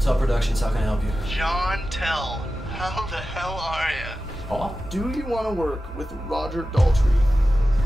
Top Productions, how can I help you? John Tell, how the hell are you? Oh, Do you want to work with Roger Daltrey?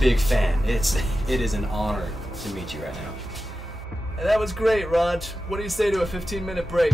big fan. It's it is an honor to meet you right now. And that was great, Raj. What do you say to a 15 minute break?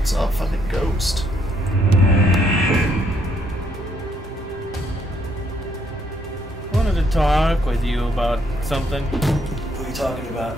It's a fucking ghost. Wanted to talk with you about something. Who are you talking about?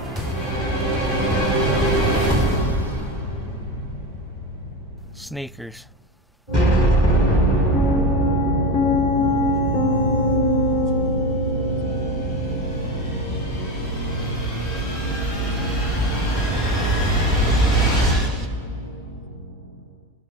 Sneakers.